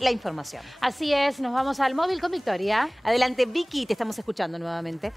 la información. Así es, nos vamos al móvil con Victoria. Adelante, Vicky, te estamos escuchando nuevamente.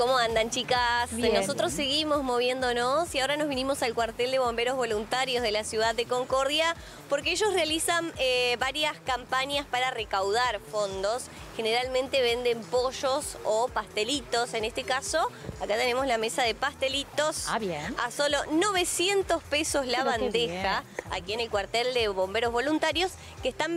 ¿Cómo andan, chicas? Bien. Nosotros seguimos moviéndonos y ahora nos vinimos al cuartel de bomberos voluntarios de la ciudad de Concordia porque ellos realizan eh, varias campañas para recaudar fondos. Generalmente venden pollos o pastelitos. En este caso, acá tenemos la mesa de pastelitos. Ah, bien. A solo 900 pesos la Pero bandeja aquí en el cuartel de bomberos voluntarios que están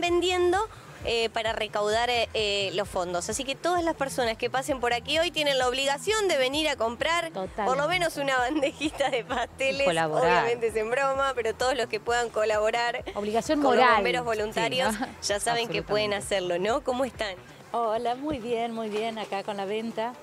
vendiendo eh, para recaudar eh, eh, los fondos. Así que todas las personas que pasen por aquí hoy tienen la obligación de venir a comprar Totalmente. por lo menos una bandejita de pasteles. Obviamente es en broma, pero todos los que puedan colaborar Obligación con moral. los bomberos voluntarios Sí, ¿no? ya saben que pueden hacerlo, ¿no? ¿Cómo están? Hola, muy bien, muy bien, acá con la venta.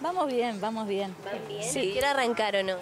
Vamos bien, vamos bien. ¿Van bien? Sí. ¿Quiere arrancar o no?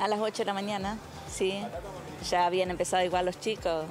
A las 8 de la mañana, sí. Ya habían empezado igual los chicos,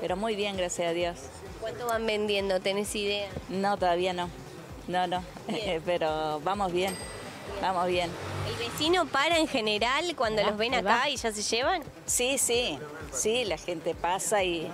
pero muy bien, gracias a Dios. ¿Cuánto van vendiendo? ¿Tenés idea? No, todavía no. No, no. Pero vamos bien, vamos bien. ¿El vecino para en general cuando los ven acá va. y ya se llevan? Sí, sí, sí, la gente pasa y,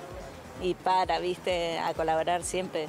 y para, viste, a colaborar siempre.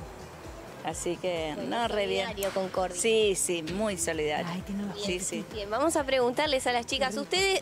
Así que, no, re bien. Sí, sí, muy solidario. Ay, tiene una Sí, sí. Bien, vamos a preguntarles a las chicas, ¿ustedes,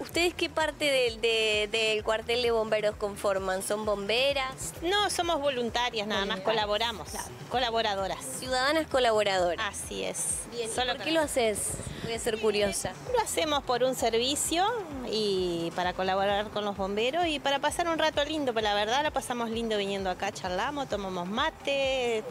ustedes qué parte del, de- del cuartel de bomberos conforman? ¿Son bomberas? No, somos voluntarias, nada más colaboramos, colaboradoras. Ciudadanas colaboradoras. Así es. Bien, ¿y Solo ¿por qué lo haces? Voy a ser curiosa. Lo hacemos por un servicio y para colaborar con los bomberos y para pasar un rato lindo, pero la verdad la pasamos lindo viniendo acá, charlamos, tomamos mate,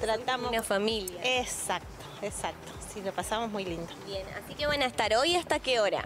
tratamos... Una familia. Exacto, exacto. Sí, lo pasamos muy lindo. Bien, así que van a estar hoy hasta qué hora?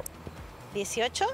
¿18?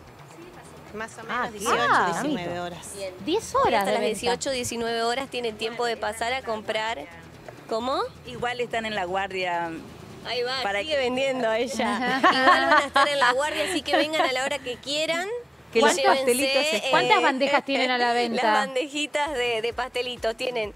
Más o menos Ah, 18, ah, 19 amito. horas. Bien. 10 Hoy horas hasta las venta. 18, 19 horas tienen tiempo de pasar a comprar. ¿Cómo? Igual están en la guardia. Ahí va, Para sigue que- vendiendo ella. Igual van a estar en la guardia, así que vengan a la hora que quieran. Que los pastelitos eh, ¿Cuántas bandejas tienen a la venta? Las bandejitas de, de pastelitos tienen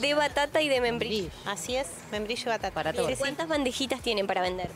de batata y de membrillo. Así es, membrillo y batata. Para todos. ¿Cuántas bandejitas tienen para vender?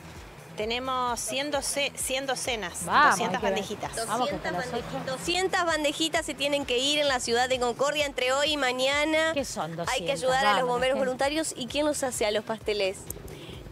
Tenemos 100, doce- 100 docenas, Vamos, 200 hay que ver. bandejitas. Vamos, que hasta 200, las bande- ocho. 200 bandejitas se tienen que ir en la ciudad de Concordia entre hoy y mañana. ¿Qué son Hay que 200? ayudar a los Vamos, bomberos voluntarios. ¿Y quién los hace a los pasteles?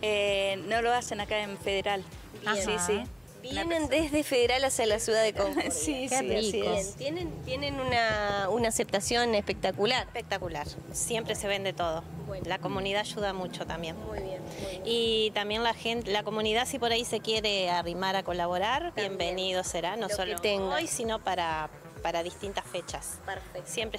Eh, no lo hacen acá en Federal. Bien. Sí, sí. Vienen desde Federal hacia la ciudad de Concordia. Sí, Qué sí, rico. Es. tienen, tienen una, una aceptación espectacular. Espectacular, siempre se vende todo. Bueno. La comunidad ayuda mucho también. Muy bien, muy bien. Y también la gente, la comunidad si por ahí se quiere arrimar a colaborar, También. bienvenido será, no Lo solo hoy, sino para, para distintas fechas. Perfecto. Siempre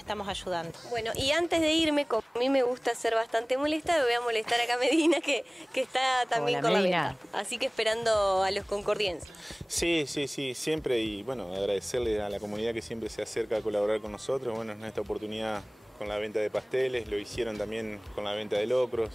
estamos ayudando. Bueno, y antes de irme, como a mí me gusta ser bastante molesta, me voy a molestar acá a Medina, que, que está también Hola, con Medina. la venta. Así que esperando a los concordienses. Sí, sí, sí, siempre y bueno, agradecerle a la comunidad que siempre se acerca a colaborar con nosotros. Bueno, en esta oportunidad con la venta de pasteles, lo hicieron también con la venta de locros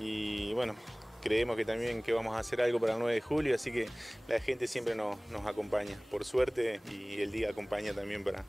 y bueno, creemos que también que vamos a hacer algo para el 9 de julio, así que la gente siempre nos, nos acompaña, por suerte, y el día acompaña también para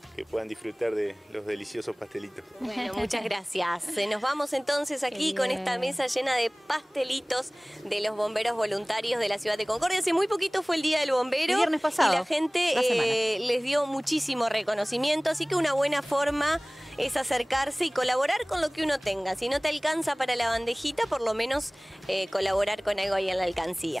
que puedan disfrutar de los deliciosos pastelitos. Bueno, muchas gracias. Nos vamos entonces aquí con esta mesa llena de pastelitos de los bomberos voluntarios de la ciudad de Concordia. Hace muy poquito fue el Día del Bombero. El viernes pasado, Y la gente la eh, les dio muchísimo reconocimiento, así que una buena forma es acercarse y colaborar con lo que uno tenga. Si no te alcanza para la bandejita, por lo menos eh, colaborar con algo ahí en la alcancía.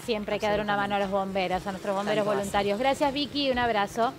Siempre hay que dar una mano a los bomberos, a nuestros bomberos Tanto voluntarios. Gracias, Vicky. Un abrazo.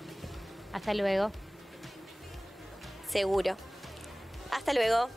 Hasta luego. Seguro. Hasta luego.